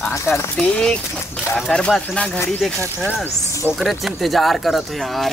कार्तिक ना घड़ी ओकरे इंतज़ार करत हो यार।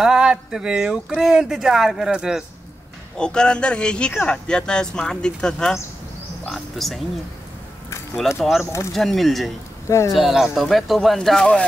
हाथ बे ओकरे इंतज़ार करत हस। ओकर अंदर है ही का? इतना स्मार्ट दिखता था बात तो सही है। बोला तो और बहुत जन मिल जाई। चला तो बे तू बन जाओ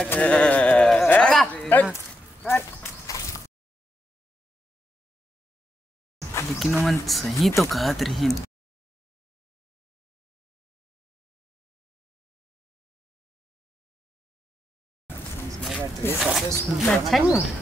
लेकिन मन सही तो कहत रही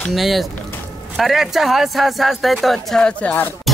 नहीं अरे अच्छा हंस हंस हंस तो अच्छा अच्छा यार।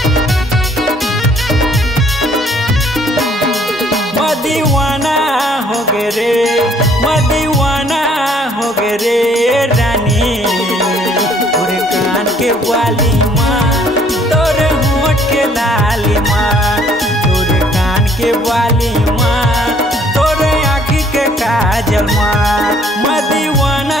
के वाली माँ, तोरे आँखी के काजल माँ। मदीवाना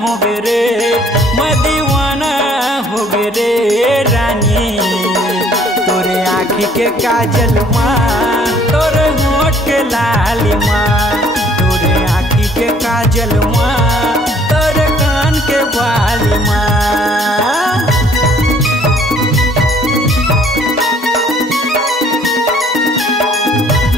हो गे रे मदीवाना हो गे रे रानी। तोरे आँखी के काजल माँ, तोरे होठ के लाली माँ।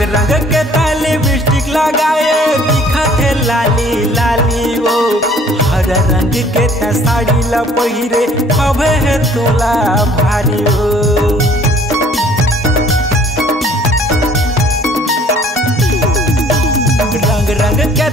रंग रंग के ताले लिपस्टिक लगाए। दिखत है लाली लाली, ओ। हर रंग के साड़ी ला हवे है तोला भारी, ओ।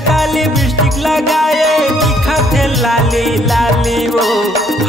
ताली लिपस्टिक लगाए दिखत है लाली लाली ओ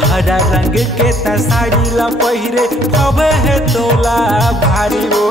हरा रंग के तसाड़ी साड़ी ला पहिरे हवे है तोला भारी ओ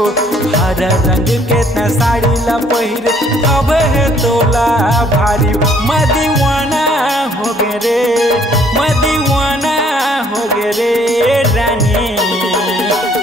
हरा रंग के तसाड़ी साड़ी ला पहिरे हवे है तोला भारी ओ मदीवाना हो गे रे, मदीवाना हो गे रे रानी।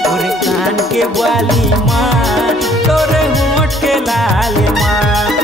तोरे कान के वाली माँ, तोरे होठ के लाल माँ।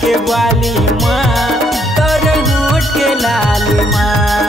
के वाली माँ तो के लाल माँ।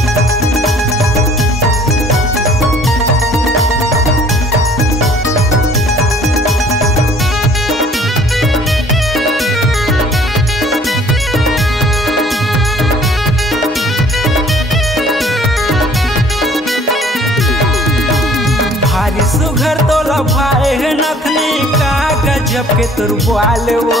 है नथनी का गजब के तुर बोल वो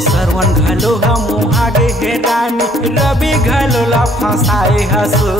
सरवन घलो हम आगे हे रानी रवि घलो ला फंसाए हसो।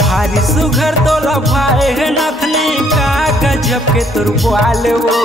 भारी सुघर तोला भाई है नथनी का गजब के तुर बोल वो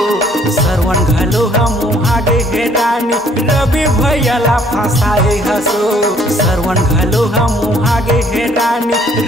सरवन घलो हम आगे हे रानी रवि भैया ला फंसाए हसो। सरवन घलो हम आगे हे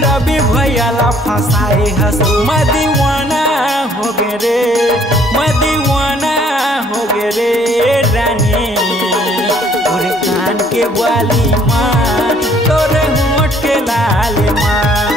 रवि भैया फंसाए हसो। मदीवाना हो गे रे, मदीवाना हो गे रे, रानी। कान के वाली माँ, तोरे होठ के लाल माँ।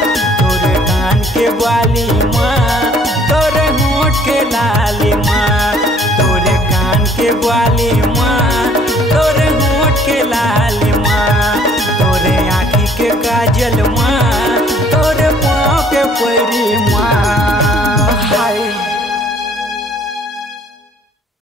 तोरे कान के वाली माँ, तोरे होठ के लाल माँ। तोरे कान के वाली माँ।